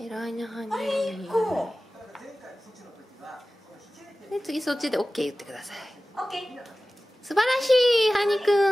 偉いなハニあれー1個で次そっちで OK 言ってください。オッケー。素晴らしいハニくん